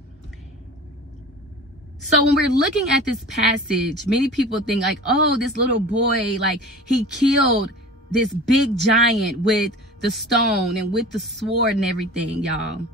So when we're looking at this passage, many people think like, oh, this little boy, like he killed this big giant with the stone and with the sword and everything, y'all.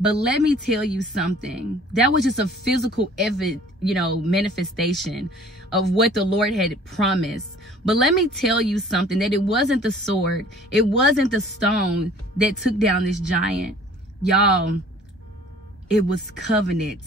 But let me tell you something. That was just a physical evidence, you know, manifestation of what the Lord had promised. But let me tell you something that it wasn't the sword, it wasn't the stone that took down this giant. Y'all, it was covenant.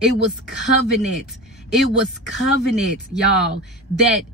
It was covenant. It was covenant, y'all, that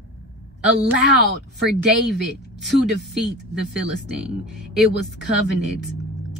allowed for David to defeat the Philistine. It was covenant.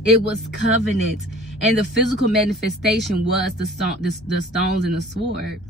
It was covenant. And the physical manifestation was the, stone, the, the stones and the sword.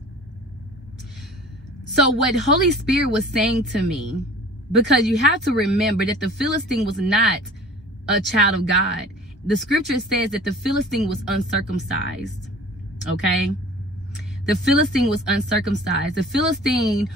So what Holy Spirit was saying to me, because you have to remember that the Philistine was not a child of God. The scripture says that the Philistine was uncircumcised. Okay? The Philistine was uncircumcised. The Philistine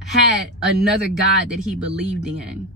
had another God that he believed in.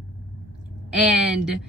And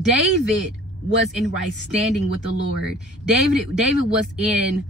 David was in right standing with the Lord. David David was in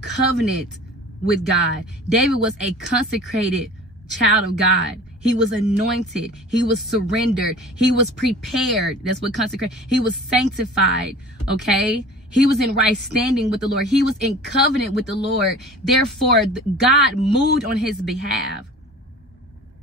covenant with God. David was a consecrated child of God. He was anointed. He was surrendered. He was prepared. That's what consecrate. He was sanctified. Okay. He was in right standing with the Lord. He was in covenant with the Lord. Therefore, God moved on his behalf.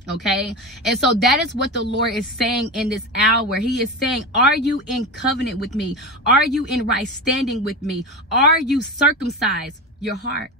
Okay. And so that is what the Lord is saying in this hour. He is saying, Are you in covenant with me? Are you in right standing with me? Are you circumcised? Your heart.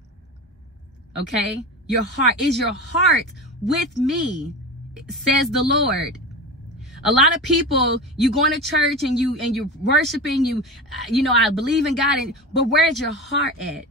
Okay. Your heart. Is your heart with me? Says the Lord. A lot of people, you going to church and you and you worshiping, you you know, I believe in God, and but where's your heart at?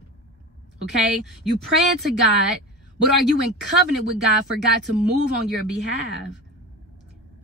Okay, you praying to God, but are you in covenant with God for God to move on your behalf?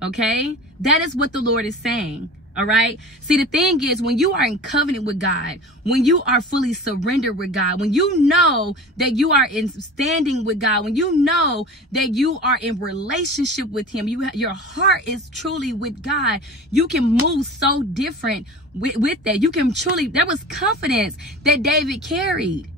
Okay? That is what the Lord is saying. All right. See, the thing is, when you are in covenant with God, when you are fully surrendered with God, when you know that you are in standing with God, when you know that you are in relationship with Him, you your heart is truly with God. You can move so different with, with that. You can truly. There was confidence that David carried.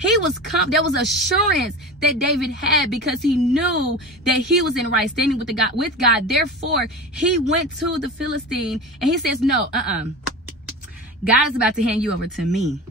He was com- there was assurance that David had because he knew that he was in right standing with the God with God. Therefore, he went to the Philistine and he says, "No, uh-uh. God is about to hand you over to me."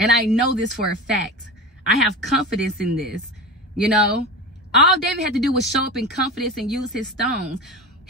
And I know this for a fact. I have confidence in this. You know, all David had to do was show up in confidence and use his stones.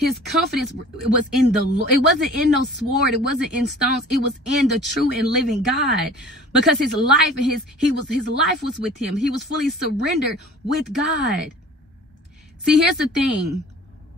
His confidence was in the Lord. It wasn't in no sword. It wasn't in stones. It was in the true and living God. Because his life and his he was his life was with him. He was fully surrendered with God. See, here's the thing.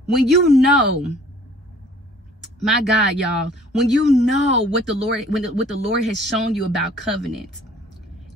When you know my God, y'all, when you know what the Lord when the, what the Lord has shown you about covenant,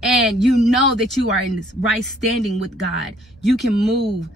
and you know that you are in this right standing with God, you can move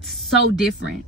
so different.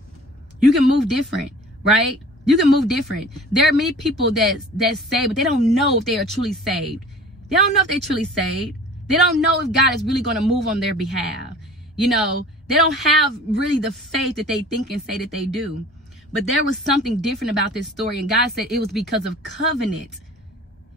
You can move different, right? You can move different. There are many people that that say, but they don't know if they are truly saved. They don't know if they're truly saved. They don't know if God is really going to move on their behalf. You know, they don't have really the faith that they think and say that they do. But there was something different about this story, and God said it was because of covenant.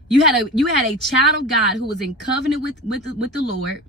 You had a you had a child of God who was in covenant with with with the Lord,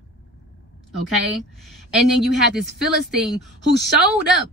okay, and then you had this Philistine who showed up,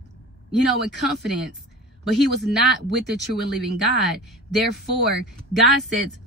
you know, in confidence, but he was not with the true and living God. Therefore, God says,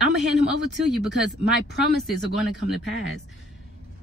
"I'm gonna hand him over to you because my promises are going to come to pass.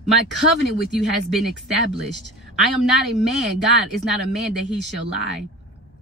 My covenant with you has been established." I am not a man. God is not a man that he shall lie.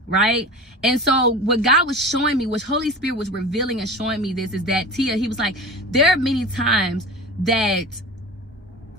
Right? And so what God was showing me, what Holy Spirit was revealing and showing me this is that Tia, he was like, there are many times that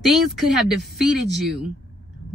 things could have defeated you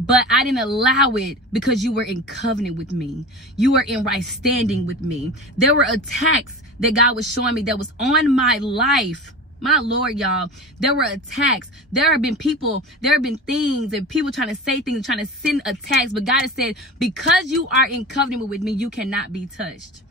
but I didn't allow it because you were in covenant with me. You were in right standing with me. There were attacks that God was showing me that was on my life my Lord, y'all, there were attacks. There have been people, there have been things and people trying to say things, trying to send attacks. But God has said, because you are in covenant with me, you cannot be touched.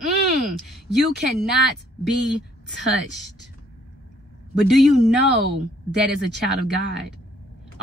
Mm, you cannot be touched. But do you know that as a child of God,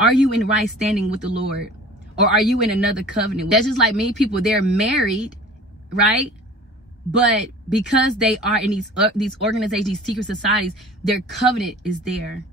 are you in right standing with the Lord? Or are you in another covenant? That's just like many people, they're married, right? but because they are in these uh, these organizations these secret societies their covenant is there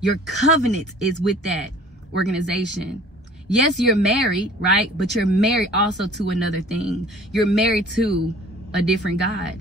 your covenant is with that organization yes you're married right but you're married also to another thing you're married to a different god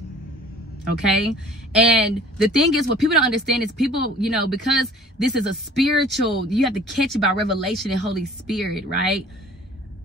okay? And the thing is what people don't understand is people you know because this is a spiritual you have to catch it by revelation and holy spirit right?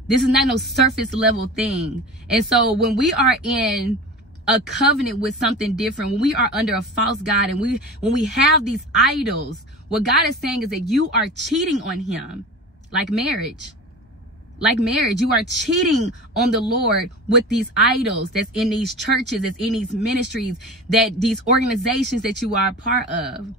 This is not no surface level thing. And so when we are in a covenant with something different, when we are under a false God and we when we have these idols, what God is saying is that you are cheating on him like marriage. Like marriage, you are cheating on the Lord with these idols that's in these churches, that's in these ministries, that these organizations that you are a part of.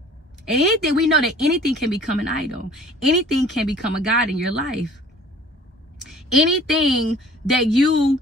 And anything, we know that anything can become an idol. Anything can become a God in your life. Anything that you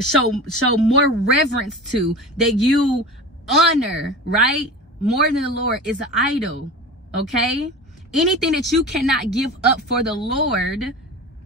show show more reverence to that you honor right more than the lord is an idol okay anything that you cannot give up for the lord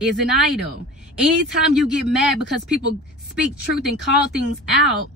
is an idol anytime you get mad because people speak truth and call things out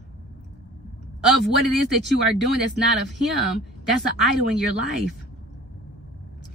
of what it is that you are doing that's not of him that's an idol in your life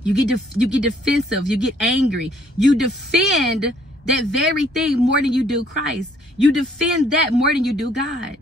you get def- you get defensive you get angry you defend that very thing more than you do christ you defend that more than you do God.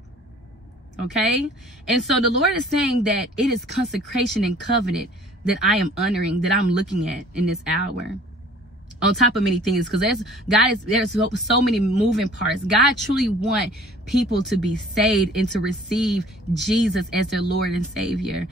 Okay? And so the Lord is saying that it is consecration and covenant that I am honoring, that I'm looking at in this hour. On top of many things, because there's God is there's so, so many moving parts. God truly want people to be saved and to receive Jesus as their Lord and Savior.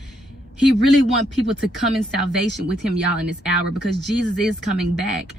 He really want people to come in salvation with him, y'all, in this hour because Jesus is coming back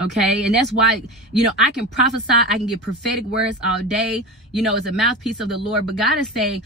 okay and that's why you know i can prophesy i can get prophetic words all day you know as a mouthpiece of the lord but god is saying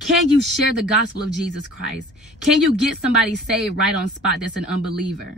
can you share the gospel of jesus christ can you get somebody saved right on spot that's an unbeliever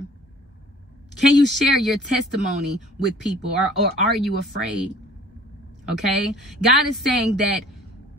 can you share your testimony with people or, or are you afraid okay god is saying that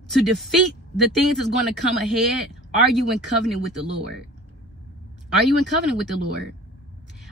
to defeat the things that's going to come ahead are you in covenant with the lord are you in covenant with the lord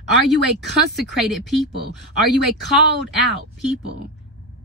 are you a consecrated people? Are you a called out people?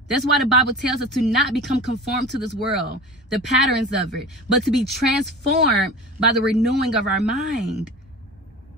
That's why the Bible tells us to not become conformed to this world, the patterns of it, but to be transformed by the renewing of our mind.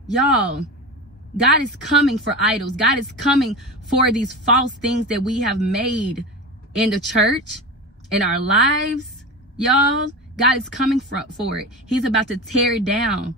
Y'all, God is coming for idols. God is coming for these false things that we have made in the church, in our lives. Y'all, God is coming for, for it. He's about to tear it down.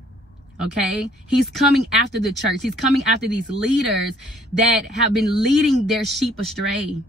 Okay. He's coming after the church. He's coming after these leaders that have been leading their sheep astray.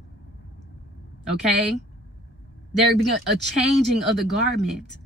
Okay? There being a changing of the garment.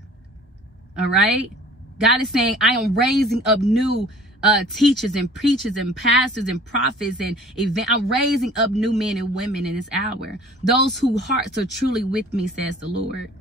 All right? God is saying, I am raising up new uh, teachers and preachers and pastors and prophets and event. I'm raising up new men and women in this hour. Those whose hearts are truly with me, says the Lord.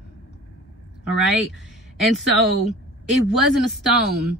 All right. And so it wasn't a stone.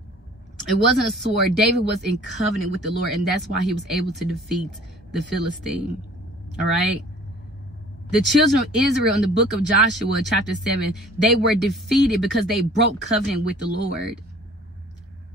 It wasn't a sword. David was in covenant with the Lord. And that's why he was able to defeat the Philistine. All right. The children of Israel in the book of Joshua, chapter 7, they were defeated because they broke covenant with the Lord.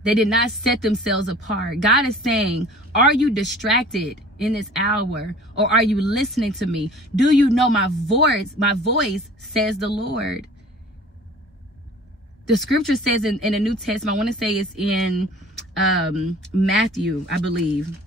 They did not set themselves apart. God is saying, Are you distracted in this hour or are you listening to me? Do you know my voice? My voice says the Lord. The scripture says in, in the New Testament, I want to say it's in um, Matthew, I believe.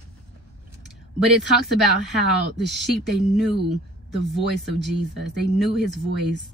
But it talks about how the sheep, they knew the voice of Jesus. They knew his voice.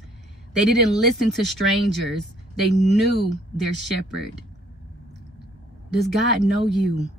They didn't listen to strangers. They knew their shepherd. Does God know you?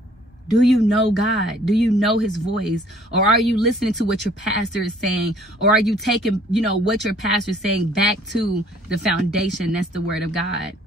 Do you know God? Do you know his voice? Or are you listening to what your pastor is saying? Or are you taking, you know, what your pastor is saying back to the foundation? That's the word of God.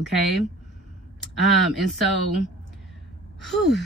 Okay? Um, and so, whew,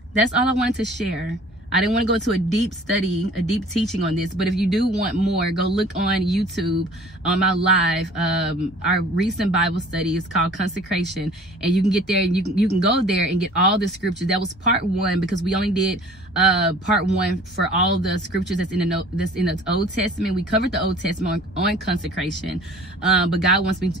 that's all I wanted to share. I didn't want to go to a deep study, a deep teaching on this, but if you do want more, go look on YouTube on my live. Um, our recent Bible study is called Consecration, and you can get there and you can, you can go there and get all the scriptures. That was part one because we only did uh, part one for all the scriptures that's in the that's in the Old Testament. We covered the Old Testament on, on consecration, um, but God wants me to,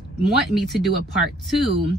want me to do a part two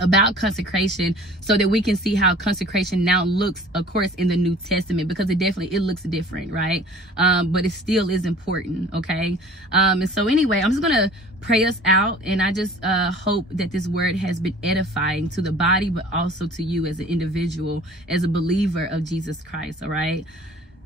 about consecration so that we can see how consecration now looks of course in the new testament because it definitely it looks different right? Um but it still is important okay? Um and so anyway i'm just gonna pray us out and i just uh hope that this word has been edifying to the body but also to you as an individual as a believer of jesus christ all right?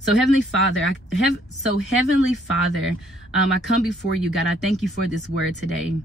So heavenly father i have so heavenly father um i come before you god i thank you for this word today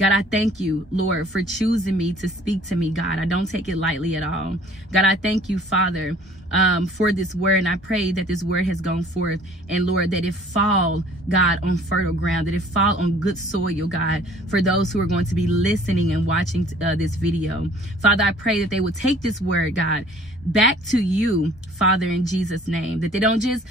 God, I thank you, Lord, for choosing me to speak to me, God. I don't take it lightly at all. God, I thank you, Father, um, for this word. And I pray that this word has gone forth. And Lord, that it fall, God, on fertile ground, that it fall on good soil, God, for those who are going to be listening and watching uh, this video. Father, I pray that they will take this word, God, back to you, Father, in Jesus' name. That they don't just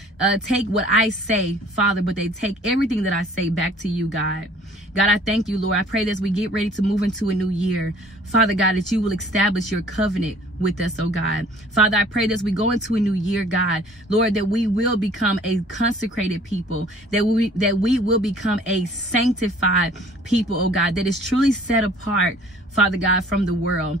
uh, take what I say, Father, but they take everything that I say back to you, God. God, I thank you, Lord. I pray that as we get ready to move into a new year, Father God, that you will establish your covenant with us, oh God. Father, I pray that as we go into a new year, God, Lord, that we will become a consecrated people, that we that we will become a sanctified people, oh God, that is truly set apart Father God, from the world.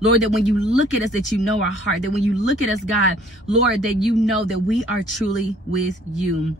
Lord, that when you look at us, that you know our heart, that when you look at us, God, Lord, that you know that we are truly with you.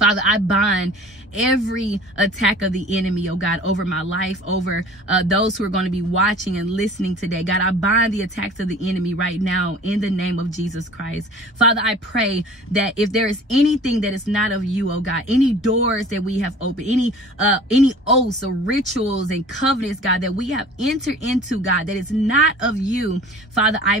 Father, I bind every attack of the enemy, oh God, over my life, over uh, those who are going to be watching and listening today. God, I bind the attacks of the enemy right now in the name of Jesus Christ. Father, I pray that if there is anything that is not of you, oh God, any doors that we have opened, any uh, any oaths or rituals and covenants, God, that we have entered into, God, that is not of you, Father, I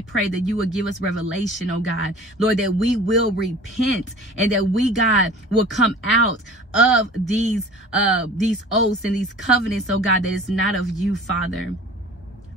pray that you will give us revelation, oh God, Lord, that we will repent and that we, God, will come out of these uh these oaths and these covenants oh god that is not of you father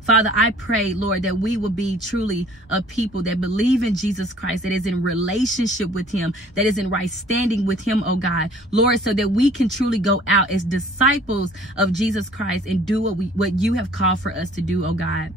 Father, I pray, Lord, that we will be truly a people that believe in Jesus Christ, that is in relationship with him, that is in right standing with him, oh God. Lord, so that we can truly go out as disciples of Jesus Christ and do what we what you have called for us to do, oh God.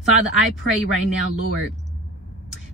Father, I pray right now, Lord,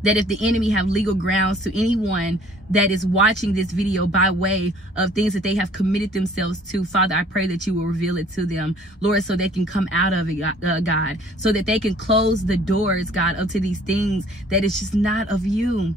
that if the enemy have legal grounds to anyone that is watching this video by way of things that they have committed themselves to, Father, I pray that you will reveal it to them, Lord, so they can come out of it, uh, God, so that they can close the doors, God, up to these things that is just not of you.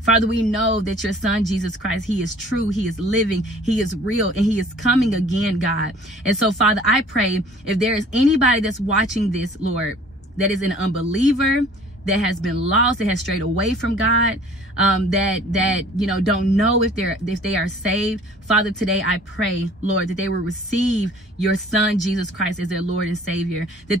Father, we know that your son, Jesus Christ, he is true, he is living, he is real, and he is coming again, God. And so, Father, I pray if there is anybody that's watching this, Lord, that is an unbeliever, that has been lost, that has strayed away from God, um, that that you know don't know if they're if they are saved. Father, today I pray, Lord, that they will receive your Son Jesus Christ as their Lord and Savior. That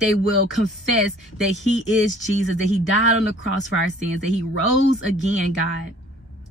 they will confess that He is Jesus, that He died on the cross for our sins, that He rose again, God.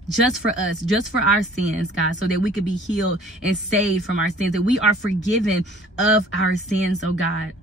just for us, just for our sins, God, so that we could be healed and saved from our sins, that we are forgiven of our sins, oh God.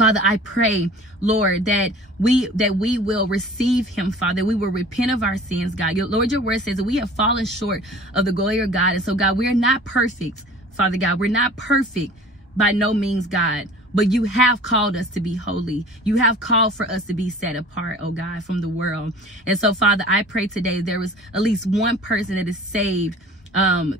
Father, I pray, Lord, that we that we will receive him, Father. We will repent of our sins, God. Your, Lord, your word says that we have fallen short of the glory of God. And so, God, we are not perfect, Father God. We're not perfect by no means, God. But you have called us to be holy. You have called for us to be set apart, oh God, from the world. And so, Father, I pray today there was at least one person that is saved um,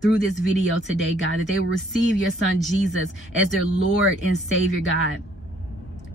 through this video today, God, that they will receive your son Jesus as their Lord and Savior, God,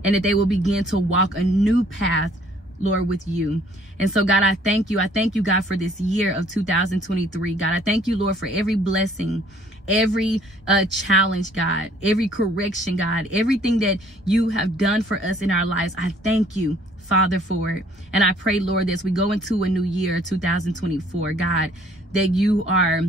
and that they will begin to walk a new path Lord, with you. And so, God, I thank you. I thank you, God, for this year of 2023. God, I thank you, Lord, for every blessing every uh, challenge, God, every correction, God, everything that you have done for us in our lives. I thank you. Father, for it. And I pray, Lord, as we go into a new year, 2024, God, that you are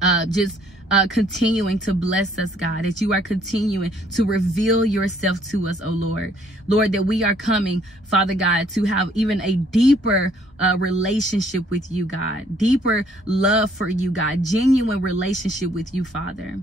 uh, just uh, continuing to bless us, God, that you are continuing to reveal yourself to us, oh Lord. Lord, that we are coming, Father God, to have even a deeper uh, relationship with you, God, deeper love for you, God, genuine relationship with you, Father.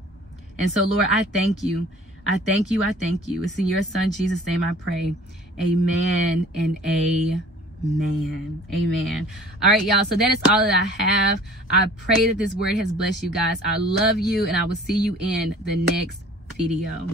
And so, Lord, I thank you. I thank you. I thank you. It's in your son, Jesus' name I pray. Amen and amen man amen. All right y'all. So that is all that i have. I pray that this word has blessed you guys. I love you and i will see you in the next video